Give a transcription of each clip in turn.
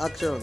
Action.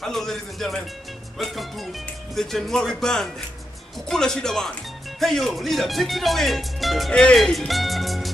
Hello, ladies and gentlemen. Welcome to the January band. Kukula Shida Band. Hey, yo, leader, take it away. Hey.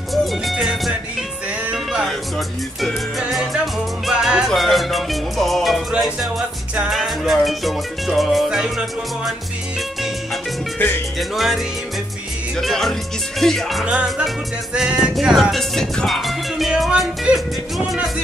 Uliteza Disemba, Pesa Disemba. kwenda Mombasa, Ukaenda Mombasa. furahisha wasichana, Furahisha wasichana. sai unatuomba 150. Hey. Januari imefika, January is here. tunaanza kuteseka, Unateseka. kutumia 150 tunazima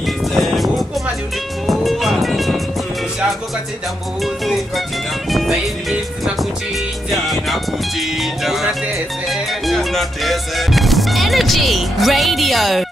Energy Radio.